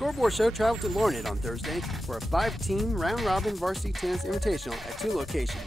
Scoreboard Show traveled to Larned on Thursday for a five-team round-robin varsity tennis invitational at two locations.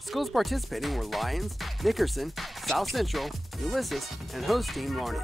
Schools participating were Lyons, Nickerson, South Central, Ulysses, and host team Larned.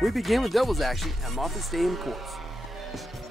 We begin with doubles action at Moffett Stadium courts.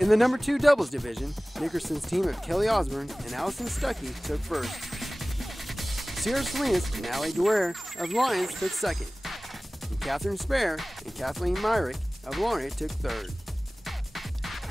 In the number two doubles division, Nickerson's team of Kelly Osborne and Allison Stuckey took first. Sierra Salinas and Allie Dwyer of Lyons took second. And Catherine Spare and Kathleen Myrick of Larned took third.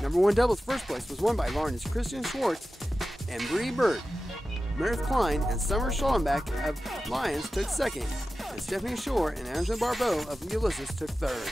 Number one doubles first place was won by Larned's Christian Schwartz and Bree Bird. Meredith Klein and Summer Schallenbach of Lyons took second, and Stephanie Shore and Angela Barbeau of Ulysses took third.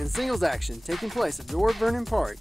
In singles action taking place at Dora Vernon Park,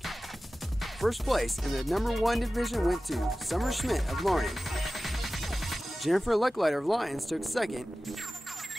first place in the number one division went to Summer Schmidt of Larned. Jennifer Lecklider of Lyons took second,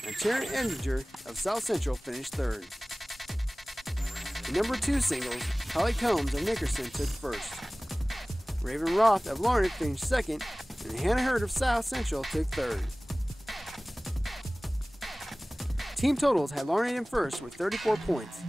and Taryn Edinger of South Central finished third. The number two singles, Holly Combs of Nickerson took first. Raven Roth of Larned finished second, and Hannah Hurd of South Central took third. Team totals had Larned in first with 34 points.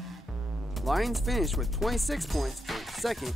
Lyons finished with 26 points for second.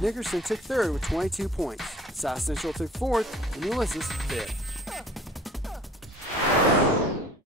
Nickerson took third with 22 points. South Central took fourth, and Ulysses fifth.